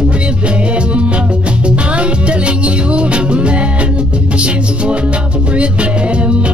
rhythm. I'm telling you, man, she's full of rhythm.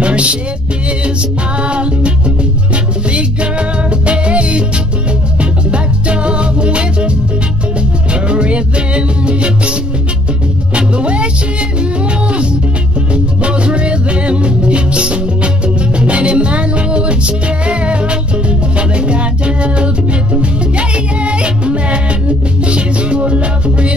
Her shape is a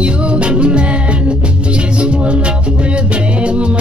You, man, she's full of rhythm.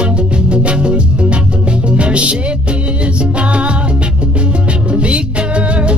Her shape is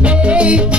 eight,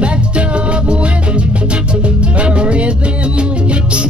backed up with her rhythm hips.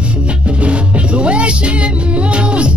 The way she moves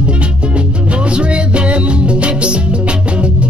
those rhythm hips,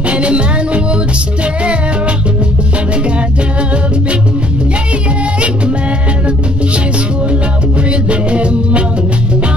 any man would stare for the kind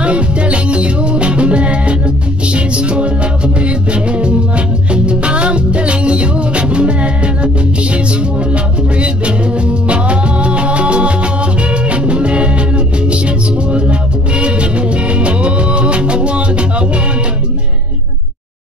I'm telling